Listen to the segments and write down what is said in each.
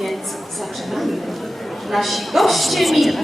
Więc zaczynamy. Nasi goście mili.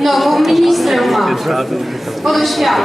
Nową ministrę mam. Pod świat.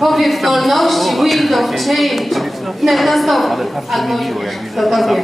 Powiew wolności, wind of change. Wnet na znowu. Albo to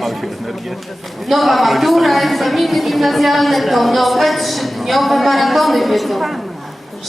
wie. Nowa matura, egzaminy gimnazjalne to nowe trzydniowe maratony wiedzą.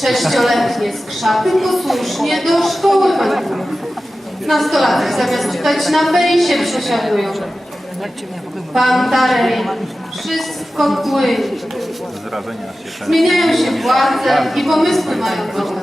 Sześcioletnie skrzaty posłusznie do szkoły wędrują. Nastolatki zamiast czytać na fejsie przesiadują. Pan Tarej, wszystko płynie. Zmieniają się władze i pomysły mają nowe.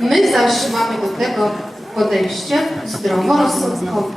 My zaś mamy do tego podejście zdroworozsądkowe.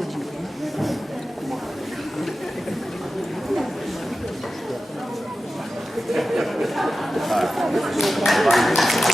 Sławe brawa.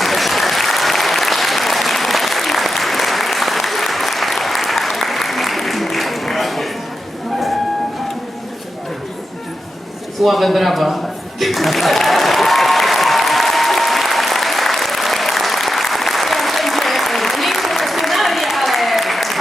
Mniej profesjonalnie,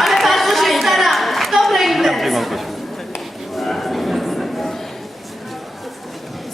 ale, bardzo się stara. Dobre imprezy.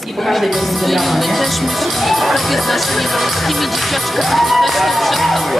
I po każdej pozycji brawa, nie? prawie z naszymi malutkimi dzieciaczkami też to wszystko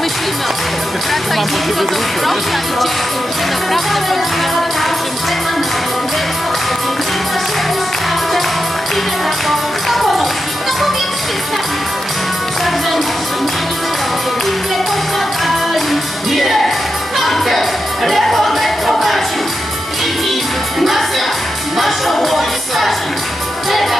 myślimy o tym. Praca i dzieci do zdrowia i dzieci, że naprawdę podziwiamy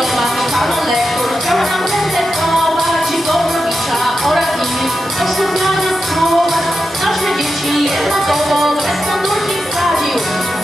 Wielki Roman Michał Lektur chciał nam prezentować Gombrowicza oraz innych poszczególne słowa. Nasze dzieci jednakowo bez pandurki wsadził.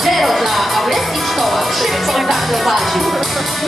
Zero dla agresji w szkołach szybko tak prowadził.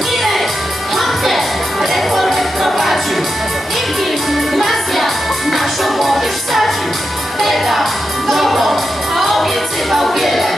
Mirek Hankę reformę prowadził i gimnazja naszą młodzież sadził. Leda drogą obiecywał wiele,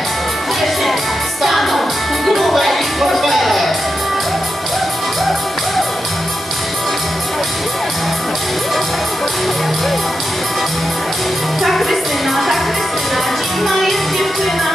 Ta Krystyna, ta Krystyna, dziwna jest dziewczyna,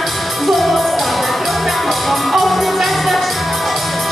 bo podstawę programową odrzucać zaczyna.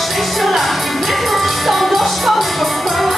Sześciolatki wręcz chcą do szkoły posłała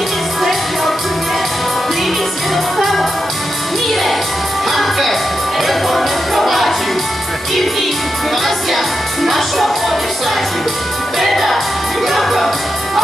i niestety odczuję, nic nie dostała. Mirek Hankę reformę prowadził i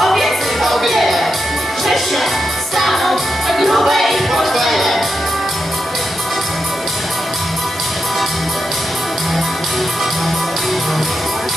obiecywał wiele, że się staną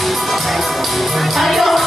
Ta Joanna,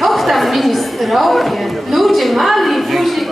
Och tam ministrowie, ludzie mali, buzi,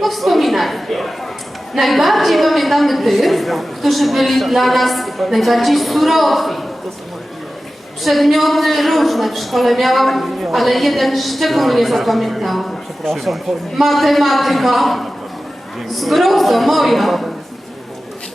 powspominaj. Najbardziej pamiętamy tych, którzy byli dla nas najbardziej surowi. Przedmioty różne w szkole miałam, ale jeden szczególnie zapamiętałam. Matematyka, zgrozo moja.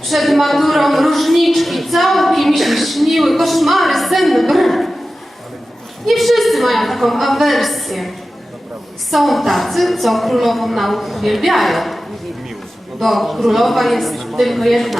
Przed maturą różniczki, całki mi się śniły, koszmary, senne, brr. Nie wszyscy mają taką awersję. Są tacy, co królową nauk uwielbiają, bo królowa jest tylko jedna.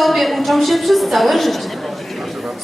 uczniowie uczą się przez całe życie.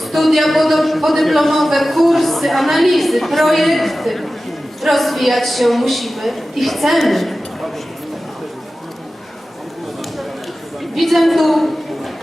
Studia podyplomowe, kursy, analizy, projekty. Rozwijać się musimy i chcemy. Widzę tu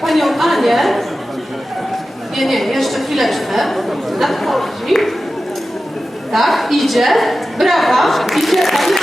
panią Anię. Nie, nie, jeszcze chwileczkę. Nadchodzi. Tak, idzie. Brawa, idzie pani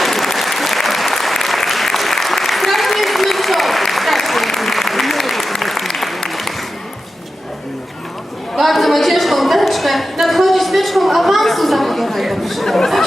Bardzo ma ciężką teczkę. Nadchodzi z teczką awansu zawodowego.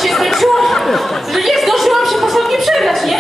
Się skończyło, że nie zdążyłam się posłownie przegrać, nie?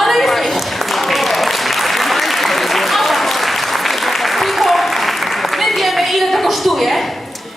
Ale jesteś. Tylko my wiemy, ile to kosztuje,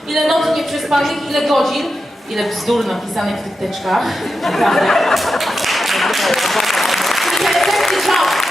ile nocy nieprzespanych, ile godzin, ile bzdur napisanych w tych teczkach. Naprawdę.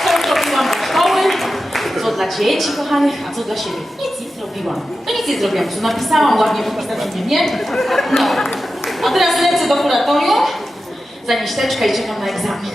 Co robiłam dla szkoły, co dla dzieci kochanych, a co dla siebie zrobiłam, co napisałam ładnie po pistacinie, nie? No. A teraz lecę do kuratorium, za nieśteczkę i czekam na egzamin.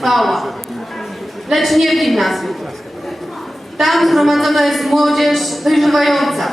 trwała, lecz nie w gimnazjum. Tam zgromadzona jest młodzież dojrzewająca,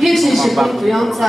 wiecznie się buntująca,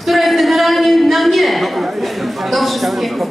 która jest generalnie na mnie do wszystkiego.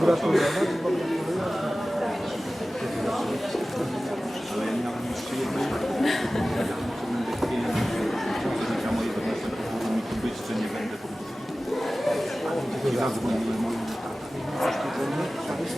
zadzwonił.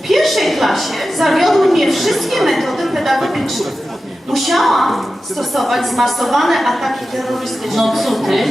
W pierwszej klasie zawiodły mnie wszystkie metody pedagogiczne. Musiałam stosować zmasowane ataki terrorystyczne. No co ty?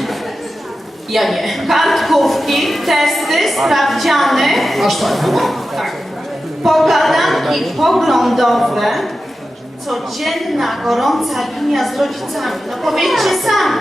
Ja nie. Kartkówki, testy, sprawdziany, Aż tak było? pogadanki poglądowe, codzienna gorąca linia z rodzicami. No powiedzcie sami,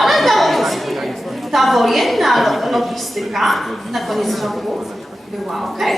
ale dało to. Ta wojenna lo- logistyka na koniec roku była okej.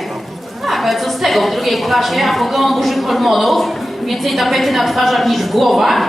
Tak, ale co z tego? W drugiej klasie, a pogodą dużych hormonów, więcej tapety na twarzach niż w głowach,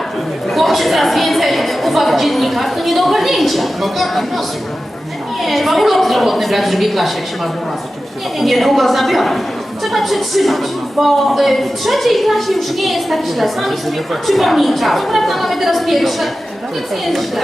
chłopcy coraz więcej uwag w dziennikach, to nie do ogarnięcia. No tak, gimnazjum. Nie, trzeba urlop zdrowotny brać w drugiej klasie, jak się ma wyłamać. Nie, nie, nie. Niedługo zabiorę. Trzeba przetrzymać, bo y, w trzeciej klasie już nie jest tak źle. Sami sobie przypomnijcie. Co prawda mamy teraz pierwsze, więc nie jest źle.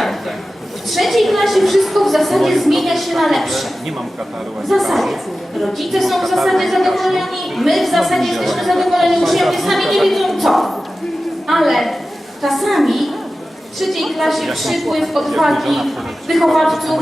W trzeciej klasie wszystko w zasadzie zmienia się na lepsze. Nie mam kataru. W zasadzie. Rodzice są w zasadzie zadowoleni, my w zasadzie jesteśmy zadowoleni, uczniowie sami nie wiedzą co. Ale czasami w trzeciej klasie przypływ odwagi wychowawców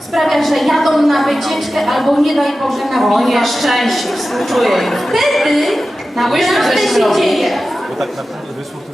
sprawia, że jadą na wycieczkę albo nie daj Boże na O nieszczęście, współczuję. Wtedy naprawdę się dzieje. Tak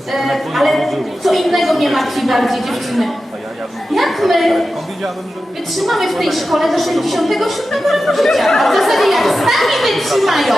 E, ale co innego mnie martwi bardziej dziewczyny. Jak my wytrzymamy w tej szkole do 67 roku życia? A w zasadzie jak z nami wytrzymają?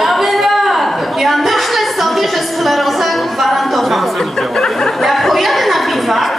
Ja myślę sobie, że skleroza gwarantowana. Jak pojadę na biwak,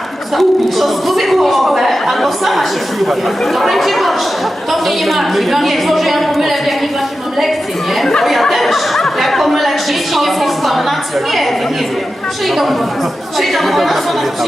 to, zgubię połowę albo sama się zgubię. To będzie gorsze. To mnie nie martwi. Dla mnie to, że ja pomylę w jakiej klasie mam lekcję, nie? Bo ja też. Jak pomylę wszystko z kombinacji, nie wiem, nie wiem. Przyjdą do nas. Przyjdą do nas,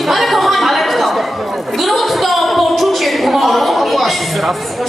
Ale kochani, ale kto? grunt to poczucie humoru No właśnie.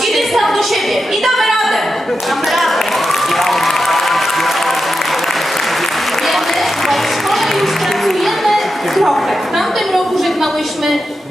i dystans do siebie. I damy radę. Damy radę. Wiemy, bo w szkole już pracujemy trochę. W tamtym roku żegnałyśmy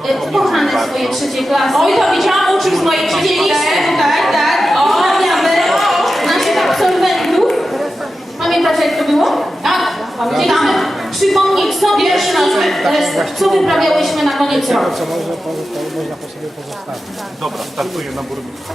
e, kochane swoje trzecie klasy. Oj, to widziałam uczniów z mojej trzeciej listy. Tak, tak. Pozdrawiamy naszych absolwentów. Pamiętacie jak to było? Chcieliśmy przypomnieć sobie, raz. e, co wyprawiałyśmy na koniec roku. dobra, startuję na burmistrza.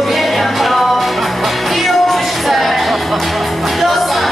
Uwielbiam to i już chcę do